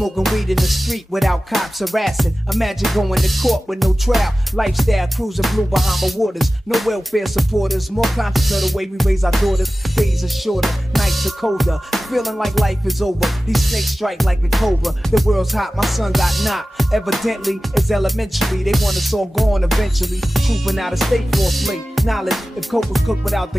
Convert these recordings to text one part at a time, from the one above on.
smoking weed in the street without cops harassing. Imagine going to court with no trial. Lifestyle cruising blue Bahama waters. No welfare supporters. More conscious of the way we raise our daughters. Days are shorter, nights are colder. Feeling like life is over. These snakes strike like a cobra. The world's hot, my son got knocked. Evidently, it's elementary. They want us all gone eventually. Trooping out of state for a plate. Knowledge, if coke was cooked without the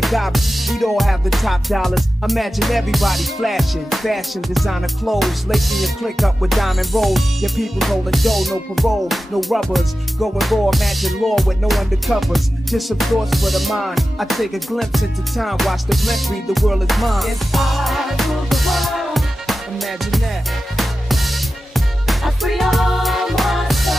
garbage, we'd all have the top dollars. Imagine everybody flashing. Fashion, designer clothes. Lacing your click up with diamond rolls. Your people holding dough, no parole, no rubbers. Going raw, imagine law with no undercovers. Just some thoughts for the mind. I take a glimpse into time, watch the blimp read the world is mine. If I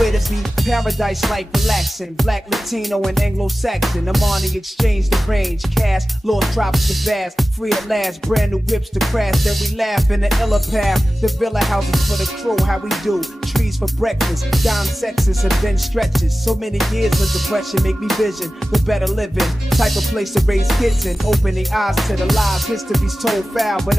where to be paradise like relaxing. Black, Latino, and Anglo-Saxon. I'm on the exchange, the range, cash, Lord drops the vast, free at last, brand new whips to crash. Then we laugh in the illa path. The villa houses for the crew, how we do. Trees for breakfast, down sexes and then stretches. So many years of depression make me vision the better living. Type of place to raise kids in, opening eyes to the lies. History's told foul, but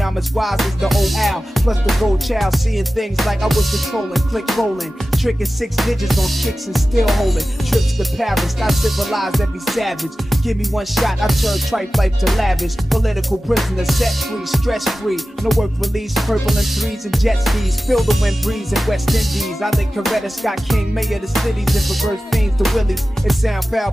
I'm as wise as the old owl. Plus the gold child, seeing things like I was controlling, click rolling, tricking six digits on kicks and still holding. Trips to Paris, I civilize every savage. Give me one shot, I turn tripe life to lavish. Political prisoner, set free, stress free. No work release, purple and threes and jet skis. Feel the wind breeze in West Indies. I lick Coretta Scott King, mayor of the cities, and reverse fiends to Willies. It sound foul,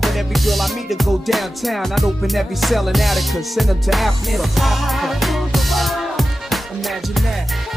but every girl I meet to go downtown. I'd open every cell in Attica, send them to Africa. Imagine that.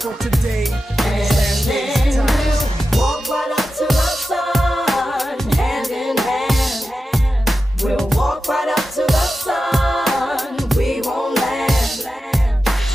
For today up to. We'll walk right up to the sun. We won't land.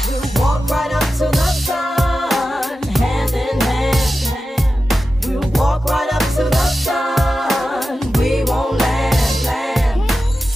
We'll walk right up to the sun, hand in hand. We'll walk right up to the sun. We won't land. land.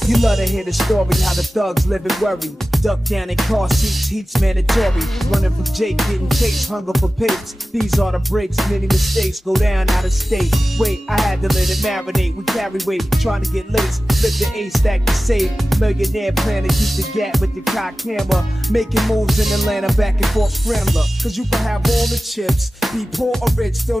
You love to hear the story how the thugs live and worry. Duck down in car seats, heat's mandatory. Running from Jake, getting chased, hunger for papes. These are the breaks, many mistakes go down out of state. Wait, I had to let it marinate. We carry weight, trying to get laced. Flip the A stack to save. Millionaire plan to keep the gap with the cock camera. Making moves in Atlanta, back and forth scrambler. Cause you can have all the chips, be poor or rich, still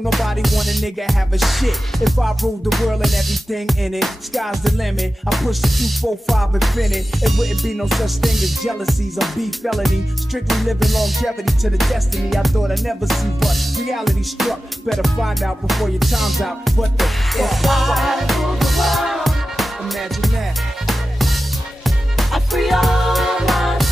nobody want a nigga have a shit. If I ruled the world and everything in it, sky's the limit. I push the 245 infinite. It wouldn't be no such thing as jealousies or beef felony. Strictly living longevity to the destiny I thought I'd never see, but reality struck. Better find out before your time's out. What the fuck?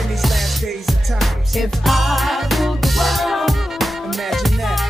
In these last days of times. If I rule the world. Imagine that.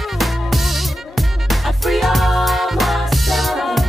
I free all my sons.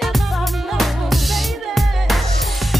If I love her, baby.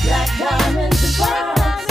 Black diamonds and pearls.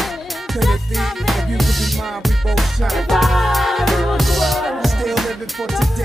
Could it be if you could be mine, we both shine? If I rule the world. Still living for today